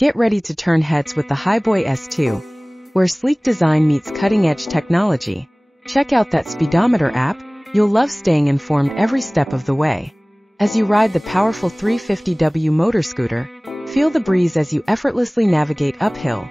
Get ready to turn heads with the Hiboy S2, where sleek design meets cutting-edge technology. Check out that speedometer app, you'll love staying informed every step of the way. As you ride the powerful 350W motor scooter, feel the breeze as you effortlessly navigate uphill,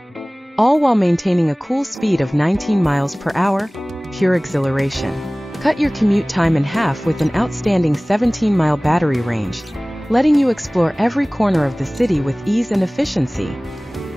all while maintaining a cool speed of 19 miles per hour, pure exhilaration. Cut your commute time in half with an outstanding 17-mile battery range, letting you explore every corner of the city with ease and efficiency.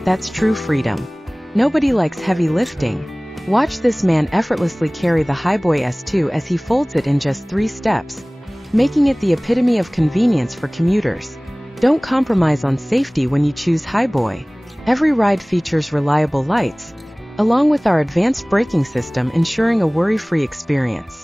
That's true freedom. Nobody likes heavy lifting. Watch this man effortlessly carry the Hiboy S2 as he folds it in just three steps, making it the epitome of convenience for commuters. Don't compromise on safety when you choose Hiboy. Every ride features reliable lights, along with our advanced braking system ensuring a worry-free experience.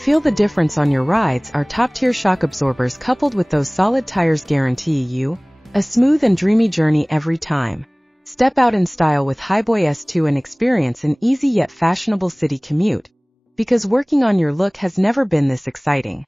Feel the difference on your rides, our top-tier shock absorbers coupled with those solid tires guarantee you a smooth and dreamy journey every time. Step out in style with Hiboy S2 and experience an easy yet fashionable city commute, because working on your look has never been this exciting.